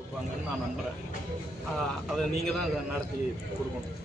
கொடுப்பாங்கன்னு நான் நம்புகிறேன் அதை நீங்கள் தான் அதை நடத்தி கொடுக்கணும்.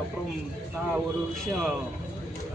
அப்புறம் நான் ஒரு விஷயம்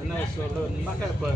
என்ன சொல்லணும்னாக்கா இப்போ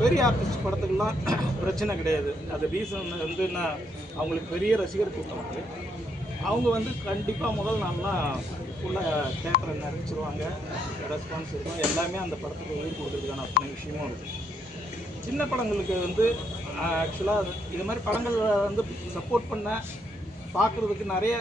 பெரிய ஆர்டிஸ்ட் படத்துக்கெல்லாம் பிரச்சனை கிடையாது. அது ரீசன் வந்து என்ன அவங்களுக்கு பெரிய ரசிகர் கூட்டம் இருக்கு அவங்க வந்து கண்டிப்பாக முதல் நாள்லாம் ஃபுல்லாக தேட்டரை நிறைச்சிருவாங்க ரெஸ்பான்ஸ் இருக்கும். எல்லாமே அந்த படத்துக்கு உயிர் கொடுக்கறதுக்கான அத்தனை விஷயமும் இருக்குது சின்ன படங்களுக்கு வந்து ஆக்சுவலாக இது மாதிரி படங்கள் வந்து சப்போர்ட் பண்ண பார்க்குறதுக்கு நிறைய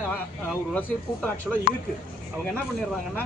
ஒரு ரசிகர் கூட்டம் ஆக்சுவலாக இருக்குது அவங்க என்ன பண்ணிடுறாங்கன்னா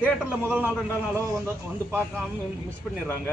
தேட்டரில் முதல் நாள் ரெண்டாம் நாளோ வந்து வந்து பார்க்காம மிஸ் பண்ணிடுறாங்க.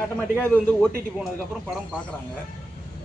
ஆட்டோமேட்டிக்காக இது வந்து ஓடிடி போனதுக்கப்புறம் படம் பார்க்குறாங்க.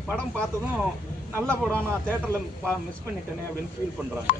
படம் பார்த்ததும் நல்ல படம் நான் தேட்டரில் பா மிஸ் பண்ணிட்டேனே அப்படின்னு ஃபீல் பண்ணுறாங்க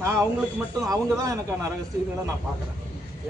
நான் அவங்களுக்கு மட்டும் அவங்க தான் எனக்கான ரகசியங்களை நான் பார்க்குறேன்.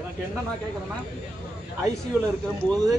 எனக்கு என்ன நான் கேட்குறேன்னா ஐசியூவில் இருக்கும்போது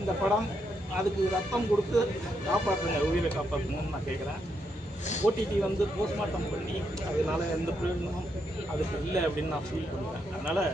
இந்த படம் அதுக்கு ரத்தம் கொடுத்து காப்பாற்றுங்க உயிரை காப்பாற்றுங்கன்னு நான் கேட்குறேன். ஓடிடி வந்து போஸ்ட்மார்ட்டம் பண்ணி அதனால எந்த பிரயோஜனமும் அதுக்கு இல்லை அப்படின்னு நான் ஃபீல் பண்ணுறேன் அதனால்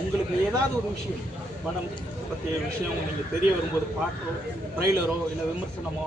உங்களுக்கு ஏதாவது ஒரு விஷயம் படம் பற்றிய விஷயம் நீங்கள் தெரிய வரும்போது பாட்டோ ட்ரெய்லரோ இல்லை விமர்சனமோ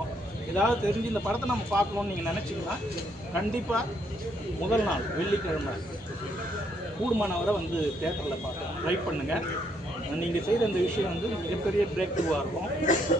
ஏதாவது தெரிஞ்சு இந்த படத்தை நம்ம பார்க்கணும்னு நீங்கள் நினச்சிங்கன்னா கண்டிப்பாக முதல் நாள் வெள்ளிக்கிழமை கூடுமானவரை வந்து தேட்டரில் பார்க்கலாம். ட்ரை பண்ணுங்கள் நீங்கள் செய்த இந்த விஷயம் வந்து மிகப்பெரிய பிரேக் த்ரூவாக இருக்கும்.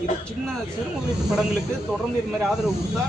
இது சின்ன சிறுமுகை படங்களுக்கு தொடர்ந்து இது மாதிரி ஆதரவு கொடுத்தா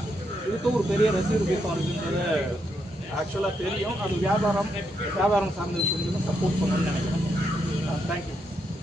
இதுக்கும் ஒரு பெரிய ரசிகர் கூட்டம் இருக்குன்றத ஆக்சுவலாக தெரியும். அது வியாபாரம் வியாபாரம் சார்ந்த விஷயங்களும் சப்போர்ட் பண்ணணும்னு நினைக்கிறேன். தேங்க்யூ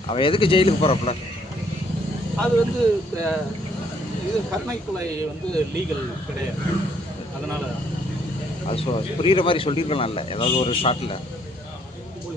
அவன் எதுக்கு ஜெயிலுக்கு போகிறாப்புல அது வந்து இது கருணை கொலை வந்து லீகல் கிடையாது. அதனால் அது புரிகிற மாதிரி சொல்லியிருக்கலாம்ல ஏதாவது ஒரு ஷார்ட்டில்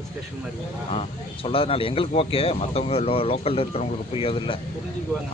ஸ்டேஷன் மாதிரி ஆ சொல்லாதனால எங்களுக்கு ஓகே. மற்றவங்க லோ லோக்கலில் இருக்கிறவங்களுக்கு புரியாது இல்லை புரிஞ்சுக்குவாங்க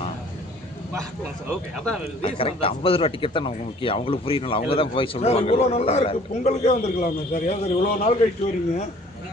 கரெக்டாக ஐம்பது ரூபா டிக்கெட் தான் நமக்கு முக்கியம். அவங்களுக்கு புரியணும் அவங்க தான் போய் சார் இவ்வளோ நல்லா சொல்லுவாங்க இருக்கு. பொங்கலுக்கே வந்திருக்கலாமே சார். ஏன் சார் இவ்வளோ நாள் கழிச்சு வரீங்க?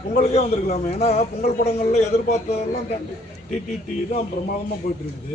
பொங்கலுக்கே வந்திருக்கலாமே. ஏன்னா பொங்கல் படங்கள்ல எதிர்பார்த்ததெல்லாம் தாண்டி. டிடிடி தான் பிரமாதமாக போயிட்டு இருக்குது.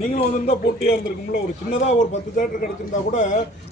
நீங்களும் வந்திருந்தா போட்டியாக இருந்திருக்கும்ல. ஒரு சின்னதாக ஒரு பத்து தேட்டர் கிடச்சிருந்தா கூட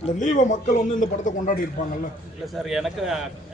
இந்த லீவை மக்கள் வந்து இந்த படத்தை கொண்டாடி இருப்பாங்கல்ல. இல்லை சார் எனக்கு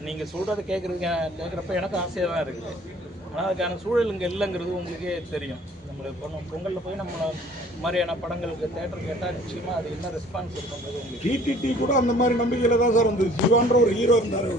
நீங்கள் சொல்கிறத கேட்குறது கேட்குறப்ப எனக்கு ஆசையாக தான் இருக்குது. ஆனால் அதுக்கான சூழல் இங்கே இல்லைங்கிறது உங்களுக்கே தெரியும். நம்மளுக்கு பொண்ணு பொங்கலில் போய் நம்ம இந்த மாதிரியான படங்களுக்கு தேட்டர் கேட்டால் நிச்சயமாக அது என்ன ரெஸ்பான்ஸ் இருக்குன்றது உங்களுக்கு டிடிடி கூட அந்த மாதிரி நம்பிக்கையில் தான் சார் வந்து சிவான்ற ஒரு ஹீரோ இருந்தார்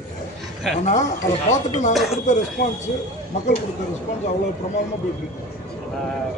ஆனால் அதை பார்த்துட்டு நாங்கள் கொடுத்த ரெஸ்பான்ஸு மக்கள் கொடுத்த ரெஸ்பான்ஸ் அவ்வளோ பிரமாதமாக போயிட்டு இருக்கு. ஆஹ்,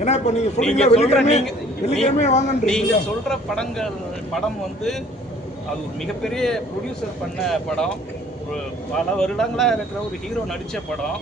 ஏன்னா இப்போ நீங்கள் சொல்ற வெள்ளிக்கிழமை வெள்ளிக்கிழமை வாங்கன்றீங்க நீங்க சொல்ற படங்கள் படம் வந்து அது ஒரு மிகப்பெரிய ப்ரொடியூசர் பண்ண படம். ஒரு பல வருடங்களா இருக்கிற ஒரு ஹீரோ நடிச்ச படம்.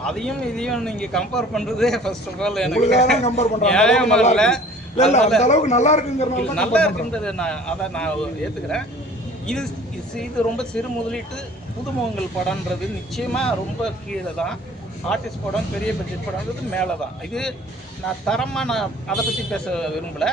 அதையும் இதையும் நீங்க கம்பேர் பண்றதே ஃபர்ஸ்ட் ஆஃப் ஆல் எனக்கு கம்பேர் நல்லா இல்ல. இல்ல அந்த அளவுக்கு நல்லா தான் நல்லா இருக்குன்றது நான் அதை நான் ஏத்துக்கிறேன். இது இது- ரொம்ப சிறு முதலீட்டு புதுமுகங்கள் படம்ன்றது நிச்சயமா ரொம்ப கீழே தான். ஆர்டிஸ்ட் படம் பெரிய பட்ஜெட் படம்ன்றது மேலே தான். இது நான் தரமாக நான் அதை பற்றி பேச விரும்பலை.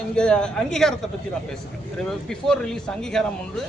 இங்கே அங்கீகாரத்தை பற்றி நான் பேசுகிறேன் பிஃபோர் ரிலீஸ் அங்கீகாரம் வந்து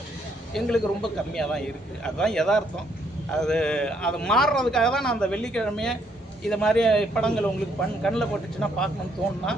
எங்களுக்கு ரொம்ப கம்மியாக தான் இருக்குது அதுதான் யதார்த்தம். அது அது மாறுறதுக்காக தான் நான் அந்த வெள்ளிக்கிழமையே இதை மாதிரி படங்கள் உங்களுக்கு பண் கண்ணில் போட்டுச்சுன்னா பார்க்கணும்னு தோணுனா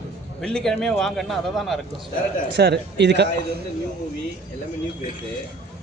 வெள்ளிக்கிழமையே வாங்கன்னா அதை தான் நான் ரெக்வஸ்ட் சார் இதுக்கு இது வந்து நியூ மூவி எல்லாமே நியூ பேஸு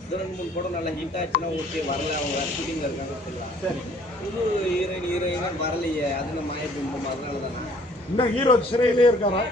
இது ரெண்டு மூணு படம் நல்லா ஹிட் ஆச்சுன்னா ஓகே வரல அவங்க ஷூட்டிங்கில் இருக்காங்க சொல்லலாம். சரி. புது ஹீரோயின் ஹீரோயின் வரலையே அது நம்ம மாயபிம்பம் அதனால தானே இந்த ஹீரோ சிறையிலே இருக்காரா?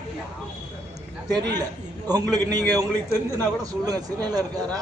தெரியல. உங்களுக்கு நீங்கள் உங்களுக்கு தெரிஞ்சுனா கூட சொல்லுங்கள் சிறையில் இருக்காரா?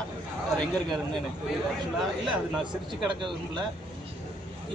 வேறு எங்கே இருக்காருன்னு எனக்கு தெரியல ஆக்சுவலாக இல்லை அது நான் சிரிச்சு கிடக்க விரும்பல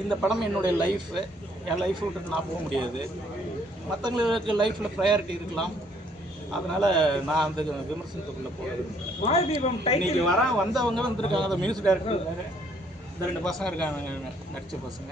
இந்த படம் என்னுடைய லைஃபு என் லைஃப் விட்டுட்டு நான் போக முடியாது. மற்றவங்களுக்கு லைஃப்பில் ப்ரையாரிட்டி இருக்கலாம். அதனால் நான் அந்த விமர்சனத்துக்குள்ளே போக விரும்பல இன்னைக்கு வர வந்தவங்க வந்திருக்காங்க. அந்த மியூசிக் டைரக்டர் இந்த ரெண்டு பசங்க இருக்காங்க நடித்த பசங்க.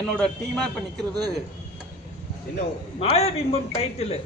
என்னோட டீமாக இப்போ நிற்கிறது என்ன மாயபிம்பம் டைட்டில்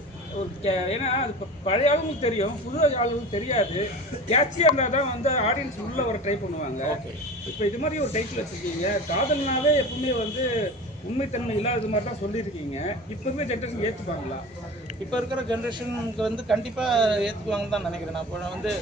ஏன்னா அது இப்போ பழைய ஆளுங்களுக்கு தெரியும். புது ஆளுங்களுக்கு தெரியாது. கேட்சியாக இருந்தால் தான் வந்து ஆடியன்ஸ் உள்ளே வர ட்ரை பண்ணுவாங்க. இப்போ இது மாதிரி ஒரு டைட்டில் வச்சுருக்கீங்க. காதல்னாவே எப்பவுமே வந்து உண்மைத்தன்மை இல்லாத மாதிரி தான் சொல்லியிருக்கீங்க. இப்போ இருக்கிற ஜென்ரேஷன் ஏற்றுப்பாங்களா இப்போ இருக்கிற ஜென்ரேஷனுக்கு வந்து கண்டிப்பாக ஏற்றுக்குவாங்கன்னு தான் நினைக்கிறேன். நான் இப்போ வந்து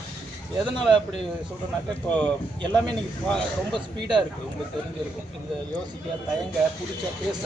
எதனால் அப்படி சொல்கிறேன்னாக்கா இப்போ எல்லாமே இன்றைக்கி ரொம்ப ஸ்பீடாக இருக்குது உங்களுக்கு தெரிஞ்சிருக்கும். இந்த யோசிக்க தயங்க பிடிச்ச பேச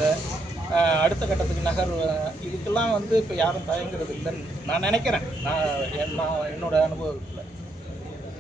அடுத்த கட்டத்துக்கு நகர்வு இதுக்கெல்லாம் வந்து இப்போ யாரும் தயங்குறது இல்லைன்னு நான் நினைக்கிறேன். நான் என்- நான் என்னோட அனுபவத்தில்.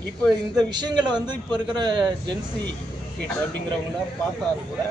இப்போ இந்த விஷயங்களை வந்து இப்போ இருக்கிற ஜென்சி கிட் அப்படிங்கிறவங்கள பார்த்தாலும் கூட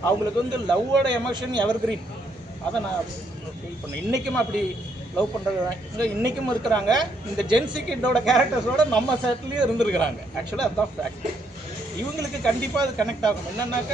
அவங்களுக்கு வந்து லவ்வோட எமோஷன் எவர் கிரீன் அதை நான் ஃபீல் பண்ணேன். இன்றைக்கும் அப்படி லவ் பண்ணுறவங்க இன்றைக்கும் இருக்கிறாங்க. இந்த ஜென்சி கிட்டோட கேரக்டர்ஸோட நம்ம செட்லேயும் இருந்திருக்கிறாங்க. ஆக்சுவலாக அதுதான் ஃபேக்ட் இவங்களுக்கு கண்டிப்பாக அது கனெக்ட் ஆகும். என்னன்னாக்க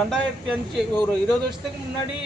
ரெண்டாயிரத்தி அஞ்சு ஒரு இருபது வருஷத்துக்கு முன்னாடி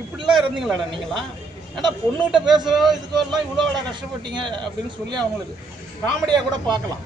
இப்படிலாம் இருந்தீங்களாடா நீங்களாம்? ஏன்னா பொண்ணுகிட்ட பேசுகிறோ இதுக்கோ எல்லாம் இவ்வளோடா கஷ்டப்பட்டீங்க அப்படின்னு சொல்லி அவங்களுக்கு காமெடியாக கூட பார்க்கலாம்.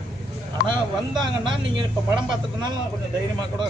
ஆனால் வந்தாங்கன்னா நீங்கள் இப்போ படம் பார்த்துக்கனாலும் கொஞ்சம் தைரியமாக கூட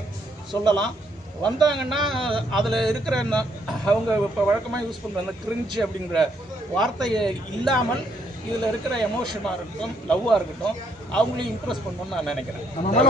சொல்லலாம். வந்தாங்கன்னா அதில் இருக்கிற அவங்க இப்போ வழக்கமாக யூஸ் பண்ணுற அந்த கிரிஞ்சு அப்படிங்கிற வார்த்தையை இல்லாமல் இதில் இருக்கிற எமோஷனாக இருக்கட்டும் லவ்வாக இருக்கட்டும் அவங்களையும் இம்ப்ரெஸ் பண்ணணும்னு நான் நினைக்கிறேன்.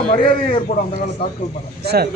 மரியாதை ஏற்படும் அந்த கால தாக்கல் சார்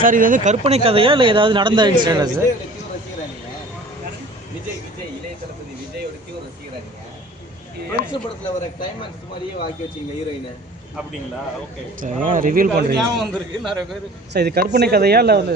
சார் இது வந்து கற்பனை கதையா இல்லை ஏதாவது நடந்த இன்சிடென்டா சார் விஜய் விஜய் இளைய தளபதி விஜயோட தீவிர ரசிகரா நீங்க ஃப்ரெண்ட்ஸ் படத்துல வர கிளைமேக்ஸ் மாதிரியே வாக்கி வச்சீங்க ஹீரோயினை அப்படிங்களா? ஓகே சார் ரிவீல் பண்ணுறீங்க வந்திருக்கு நிறைய பேர். சார் இது கற்பனை கதையா இல்லை வந்து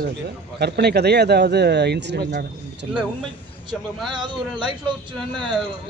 கற்பனை கதையா ஏதாவது இன்சிடென்ட் நடந்துச்சு இல்லை உண்மை சம்பவமாக அது ஒரு லைஃப்பில் ஒரு சின்ன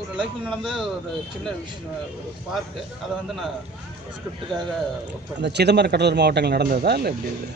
ஒரு லைஃப்பில் நடந்த ஒரு சின்ன விஷயம் ஒரு ஸ்பார்க்கு அதை வந்து நான் ஸ்கிரிப்டுக்காக அந்த சிதம்பரம் கடலூர் மாவட்டங்கள் நடந்ததா இல்லை எப்படி இது?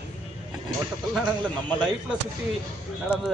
ஓட்டத்தில் நடங்கல நம்ம லைஃப்பில் சுற்றி நடந்த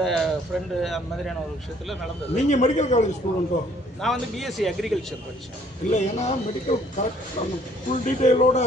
ஃப்ரெண்டு அந்த மாதிரியான ஒரு விஷயத்தில் நடந்தது. நீங்க மெடிக்கல் காலேஜ் ஸ்டூடெண்ட்டோ நான் வந்து பிஎஸ்சி அக்ரிகல்ச்சர் படித்தேன் இல்லை ஏன்னா மெடிக்கல் கரெக்ட் நம்ம ஃபுல் டீட்டெயிலோட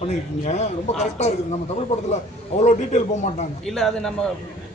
பண்ணியிருக்கீங்க ரொம்ப கரெக்டாக இருக்குது. நம்ம தமிழ் படத்தில் அவ்வளோ டீட்டெயில் போக மாட்டாங்க. இல்லை அது நம்ம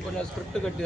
கொஞ்சம் ஸ்கிரிப்ட் கட்டி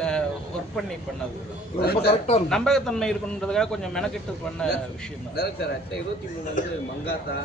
ஒர்க் பண்ணி பண்ணது. ரொம்ப கரெக்டாக நம்பகத்தன்மை இருக்கணுன்றதுக்காக கொஞ்சம் மெனக்கெட்டு பண்ண விஷயம் தான் டேரக்டர் ஆக்சுவலாக இருபத்தி மூணு வந்து மங்காத்தா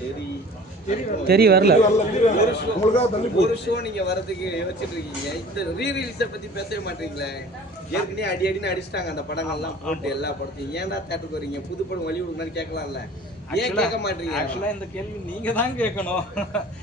தெரி தெரிய வரல. ஒரு ஷோ நீங்க வரதுக்கு யோசிச்சுட்டு இருக்கீங்க. இந்த ரீ ரிலீஸை பத்தி பேசவே மாட்டீங்களே? ஏற்கனவே அடி அடின்னு அடிச்சிட்டாங்க அந்த படங்கள்லாம் போட்டு எல்லா படத்தையும். ஏன்டா தேட்டருக்கு வரீங்க? புது படம் வழி விடுங்கன்னு கேட்கலாம்ல. ஏன் கேட்க மாட்டீங்க? ஆக்சுவலாக இந்த கேள்வி நீங்கள் தான் கேட்கணும்.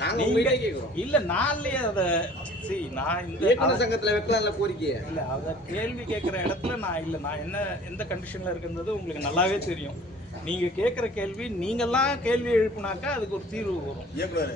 நாங்க நீங்க உங்ககிட்ட கேட்குறோம். இல்லை நான்லயே அதை சி நான் இந்த இயக்குனர் சங்கத்துல வைக்கலாம்ல கோரிக்கையை இல்லை அதை கேள்வி கேட்குற இடத்துல நான் இல்லை நான் என்ன எந்த கண்டிஷனில் இருக்கிறது உங்களுக்கு நல்லாவே தெரியும். நீங்கள் கேட்குற கேள்வி நீங்கள்லாம் கேள்வி எழுப்புனாக்கா அதுக்கு ஒரு தீர்வு வரும். இயக்குனர்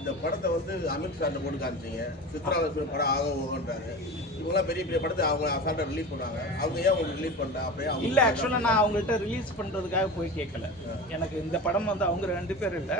இந்த படத்தை வந்து அமித் ஷாட்ட போட்டு காமிச்சீங்க. சித்ராலட்சுமி படம் ஆக ஓகன்றாரு இவங்கெல்லாம் பெரிய பெரிய படத்தை அவங்க அசால்ட்டாக ரிலீஸ் பண்ணாங்க. அவங்க ஏன் உங்களுக்கு ரிலீஸ் பண்ணல? அப்படியே அவங்க இல்லை ஆக்சுவலாக நான் அவங்கள்ட்ட ரிலீஸ் பண்ணுறதுக்காக போய் கேட்கல எனக்கு இந்த படம் வந்து அவங்க ரெண்டு பேர் இல்லை.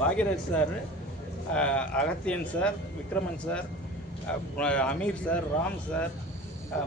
Bhagyaraj sir Agathiyan sir Vikraman sir Ameer sir Ram sir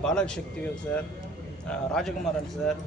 Balasakthivel sir Rajakumaran sir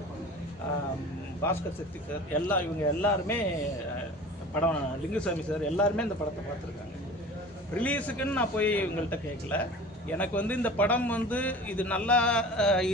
Bhaskar Sakthi sir எல்லா இவங்க எல்லாருமே படம் லிங்குசாமி சார் எல்லாருமே இந்த படத்தை பார்த்துருக்காங்க. ரிலீஸுக்குன்னு நான் போய் இவங்கள்ட்ட கேட்கல எனக்கு வந்து இந்த படம் வந்து இது நல்லா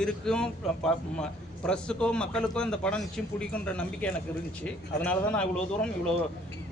இருக்கும். ப்ரெஸ்ஸுக்கும் மக்களுக்கோ இந்த படம் நிச்சயம் பிடிக்குன்ற நம்பிக்கை எனக்கு இருந்துச்சு. அதனால தான் நான் இவ்வளோ தூரம் இவ்வளோ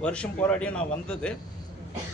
வருஷம் போராடியும் நான் வந்தது.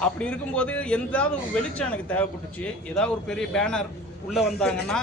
அப்படி இருக்கும்போது எந்தாவது ஒரு வெளிச்சம் எனக்கு தேவைப்பட்டுச்சு. ஏதாவது ஒரு பெரிய பேனர் உள்ளே வந்தாங்கன்னா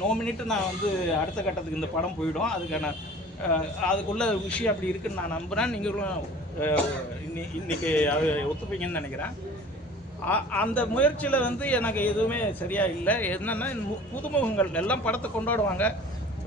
நோ மினிட் நான் வந்து அடுத்த கட்டத்துக்கு இந்த படம் போயிடும். அதுக்கான அதுக்குள்ள விஷயம் அப்படி இருக்குன்னு நான் நம்புகிறேன் நீங்களும் இன்னைக்கு அது ஒத்துப்பீங்கன்னு நினைக்கிறேன். அந்த முயற்சியில் வந்து எனக்கு எதுவுமே சரியாக இல்லை. என்னென்னா புதுமுகங்கள் எல்லாம் படத்தை கொண்டாடுவாங்க.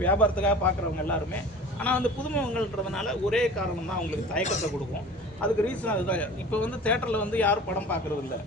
வியாபாரத்துக்காக பார்க்குறவங்க எல்லாருமே. ஆனால் வந்து புதுமுகங்கள்ன்றதுனால ஒரே காரணம் தான் அவங்களுக்கு தயக்கத்தை கொடுக்கும். அதுக்கு ரீசன் அதுதான். இப்போ வந்து தேட்டரில் வந்து யாரும் படம் பார்க்குறது இல்லை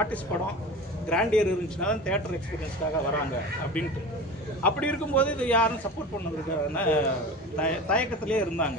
ஆர்டிஸ்ட் படம் கிராண்டியர் இருந்துச்சுன்னா தான் தேட்டர் எக்ஸ்பீரியன்ஸ்க்காக வராங்க அப்படின்ட்டு. அப்படி இருக்கும்போது இது யாரும் சப்போர்ட் பண்ணதுக்கான தய தயக்கத்திலே இருந்தாங்க.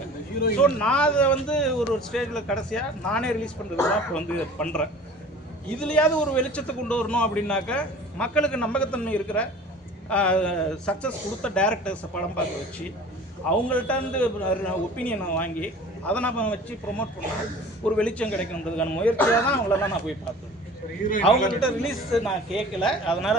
ஸோ நான் அதை வந்து ஒரு ஒரு ஸ்டேஜில் கடைசியாக நானே ரிலீஸ் பண்ணுறது தான் இப்போ வந்து பண்ணுறேன் இதுலையாவது ஒரு வெளிச்சத்தை கொண்டு வரணும் அப்படின்னாக்க மக்களுக்கு நம்பகத்தன்மை இருக்கிற சக்ஸஸ் கொடுத்த டேரக்டர்ஸை படம் பார்க்க வச்சு அவங்கள்ட்ட இருந்து ஒப்பீனியனை வாங்கி அதை நம்ம வச்சு ப்ரொமோட் பண்ணால் ஒரு வெளிச்சம் கிடைக்கணுன்றதுக்கான முயற்சியாக தான் அவங்களெல்லாம் நான் போய் பார்த்தேன் அவங்கள்ட்ட ரிலீஸ் நான் கேட்கல. அதனால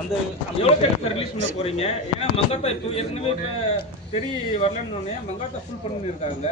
அந்த அந்த எவ்வளோ தேட்டர் ரிலீஸ் பண்ண போறீங்க? ஏன்னா மங்காத்தா இப்போ ஏற்கனவே இப்போ தெரிய வரலன்னு மங்காத்தா ஃபுல் பண்ணி இருக்காங்க.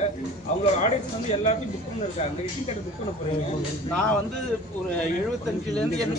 அவங்களோட ஆடியன்ஸ் வந்து எல்லாத்தையும் புக் பண்ணி இருக்காங்க. எத்தனை தேட்டர் புக் பண்ண போறீங்க? நான் வந்து ஒரு எழுபத்தஞ்சிலேருந்து என்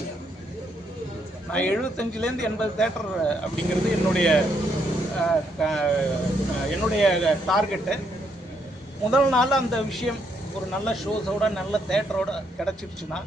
நான் எழுபத்தஞ்சிலேருந்து எண்பது தேட்டர் அப்படிங்கிறது என்னுடைய என்னுடைய டார்கெட்டு முதல் நாள் அந்த விஷயம் ஒரு நல்ல ஷோஸோட நல்ல தேட்டரோட கிடச்சிருச்சுன்னா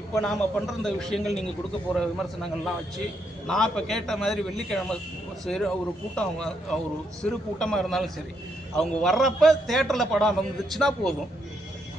இப்போ நாம் பண்ணுற இந்த விஷயங்கள் நீங்கள் கொடுக்க போகிற விமர்சனங்கள்லாம் வச்சு நான் இப்போ கேட்ட மாதிரி வெள்ளிக்கிழமை சிறு ஒரு கூட்டம் அவங்க ஒரு சிறு கூட்டமாக இருந்தாலும் சரி அவங்க வர்றப்ப தேட்டரில் படம் வந்துச்சுன்னா போதும்.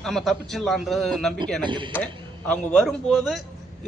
நம்ம தப்பிச்சிடலான்ற நம்பிக்கை எனக்கு இருக்குது அவங்க வரும்போது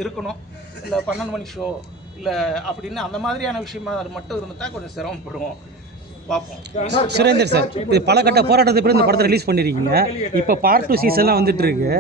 இருக்கணும். இல்லை பன்னெண்டு மணி ஷோ இல்லை அப்படின்னு அந்த மாதிரியான விஷயமா அது மட்டும் இருந்துட்டா கொஞ்சம் சிரமப்படுவோம். பார்ப்போம். சுரேந்தர் சார் இது பல கட்ட போராட்டத்துக்கு பிறகு இந்த படத்தை ரிலீஸ் பண்ணிருக்கீங்க. இப்போ பார்ட் டூ சீசன்லாம் வந்துட்டு இருக்கு.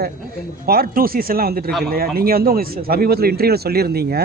பார்ட் டூ சீசன்லாம் வந்துட்டு இருக்கு இல்லையா? நீங்கள் வந்து உங்கள் சமீபத்தில் இன்டர்வியூவில் சொல்லியிருந்தீங்க.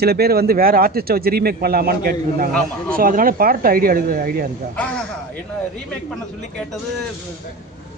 சில பேர் வந்து வேற ஆர்டிஸ்ட்டை வச்சு ரீமேக் பண்ணலாமான்னு கேட்டுருந்தாங்க. ஸோ அதனால பார்ட் ஐடியா ஐடியா இருக்கா? என்ன ரீமேக் பண்ண சொல்லி கேட்டது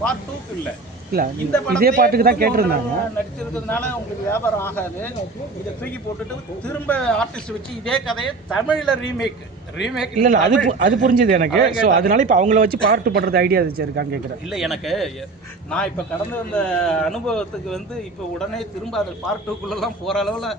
பார்ட் டூக்கு இல்லை. இல்லை இந்த இதே பாட்டுக்கு தான் கேட்டிருந்தாங்க. நடிச்சிருக்கிறதுனால உங்களுக்கு வியாபாரம் ஆகாது. இதை தூக்கி போட்டுட்டு திரும்ப ஆர்டிஸ்ட் வச்சு இதே கதையை தமிழில் ரீமேக் ரீமேக் இல்லை இல்லை அது அது புரிஞ்சுது எனக்கு. ஸோ அதனால இப்போ அவங்கள வச்சு பார்ட் டூ பண்ணுறது ஐடியா இருக்கான்னு கேட்குறேன் இல்லை எனக்கு நான் இப்போ கடந்த அந்த அனுபவத்துக்கு வந்து இப்போ உடனே திரும்ப அது பார்ட் டூக்குள்ளெல்லாம் போகிற அளவில்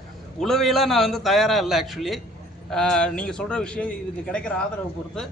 உளவியெல்லாம் நான் வந்து தயாராக இல்லை ஆக்சுவலி நீங்கள் சொல்கிற விஷயம் இதுக்கு கிடைக்கிற ஆதரவு பொறுத்து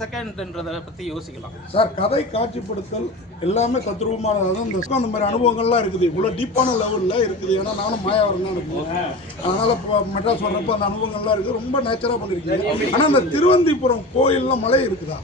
செகண்ட்ன்றதை பற்றி யோசிக்கலாம். சார் கதை காட்சிப்படுத்தல் எல்லாமே தத்ரூபமானது அதான் இந்த அந்த மாதிரி அனுபவங்கள்லாம் இருக்குது. இவ்வளோ டீப்பான லெவலில் இருக்குது. ஏன்னா நானும் மாயாவரம் தான் இருக்கேன். அதனால் இப்போ மெட்ராஸ் வர்றப்ப அந்த அனுபவங்கள்லாம் இருக்குது. ரொம்ப நேச்சராக பண்ணியிருக்கீங்க ஆனால் அந்த திருவந்திபுரம் கோயில்லாம் மலை இருக்குதா?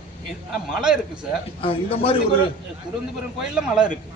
மலை இருக்குது சார். இந்த மாதிரி ஒரு திருவனந்தபுரம் கோயிலில் மலை இருக்கு.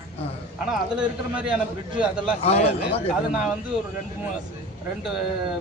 ஆனால் அதில் இருக்கிற மாதிரியான பிரிட்ஜு அதெல்லாம் கிடையாது. அது நான் வந்து ஒரு ரெண்டு மூணு ரெண்டு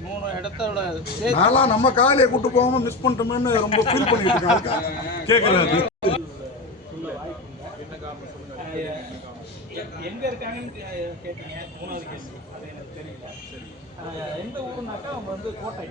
மூணு இடத்தோட நான்லாம் நம்ம காலையை கூட்டு போகாம மிஸ் பண்ணிட்டோமேன்னு ரொம்ப ஃபீல் பண்ணிட்டு இருக்கேன் கேட்குறாரு எங்க இருக்காங்கன்னு கேட்டீங்க. மூணாவது கேஸ் அது எனக்கு தெரியல. எந்த ஊருனாக்கா அவங்க வந்து கோட்டை.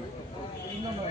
இன்னொன்று